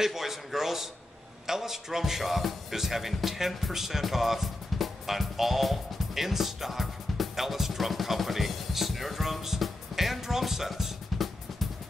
Hey, boys and girls. Ellis Drum Shop is having 10% off on all in stock Ellis Drum Company snare drums and drum sets.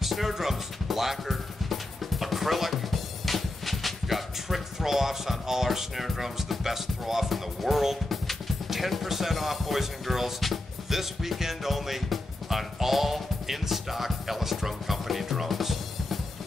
Snare drums, lacquered, acrylic. We've got trick throw offs on all our snare drums, the best throw off in the world. 10% off, boys and girls, this weekend only on all in stock Ellis.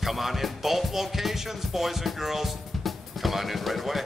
Come on in both locations, boys and girls. Come on in right away.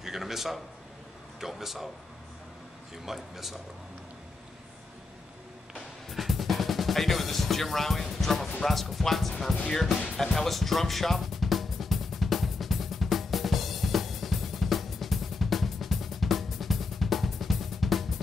You're going to miss out. Don't miss out. You might miss out. How you doing? This is Jim Riley. I'm the drummer for Rascal Flatts, and I'm here at Ellis Drum Shop.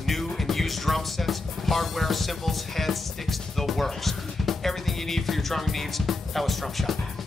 New and used drum sets, hardware, cymbals, heads, sticks, the works. Everything you need for your drumming needs. That was Drum Shop.